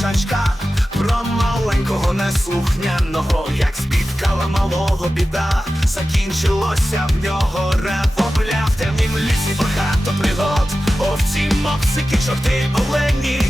їжачка, про маленького неслухняного, як спіткала малого біда, закінчилося в нього ревопля в темнім лісі багато пригод, овці, мопсики, чорти, олені,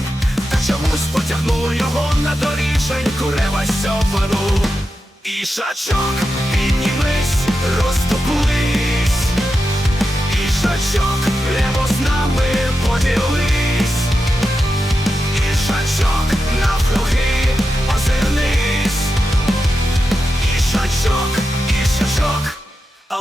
та чомусь потягнуло його на доріженьку рева сьоперу. Ішачок, піднімись, розтопулись, ішачок.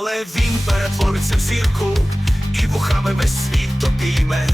Але він перетвориться в зірку І вухами весь світ обійме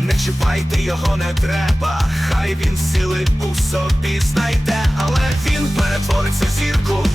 Не чіпайте його не треба Хай він сили у собі знайде. Але він перетвориться в зірку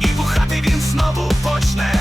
І бухати він знову почне.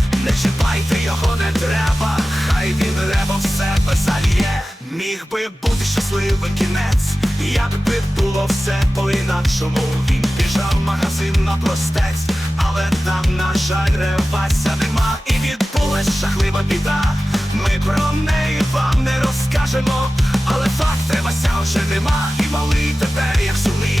Не чіпайте його не треба Хай він ребо в себе зальє Міг би бути щасливий кінець. Як би було все по-інакшому. Він біжав в магазин на простець. Але там, на жаль, ревася нема. І відбулась жахлива біда. Ми про неї вам не розкажемо. Але факт ревася вже нема. І малий тепер як сумний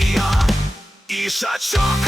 і я. І шачок,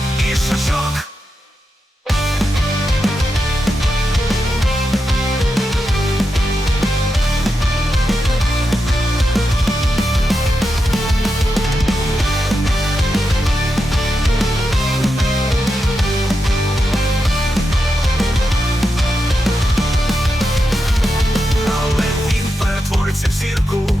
перетвориться в зірку,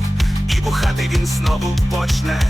і бухати він знову почне.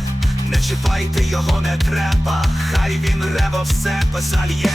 Не чіпайте його не треба, хай він рево в себе зальє.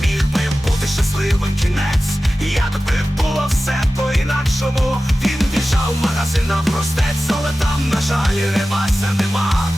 Міг би бути щасливим кінець, як би було все по-інакшому. Він біжав в магазин на простець, але там, на жаль, ревася нема.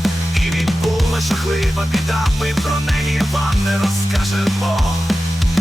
І відбула жахлива біда, ми про неї вам не розкажемо.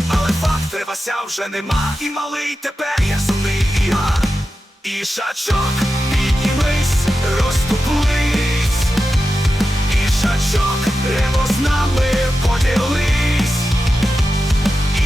Але факт ревася вже нема, і малий тепер я сумний і я. І шачок, Їжачок, рево з нами поділись,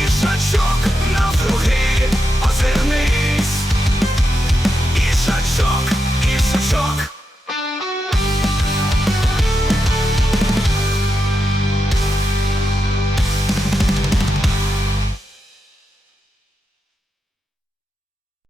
Їжачок на врух.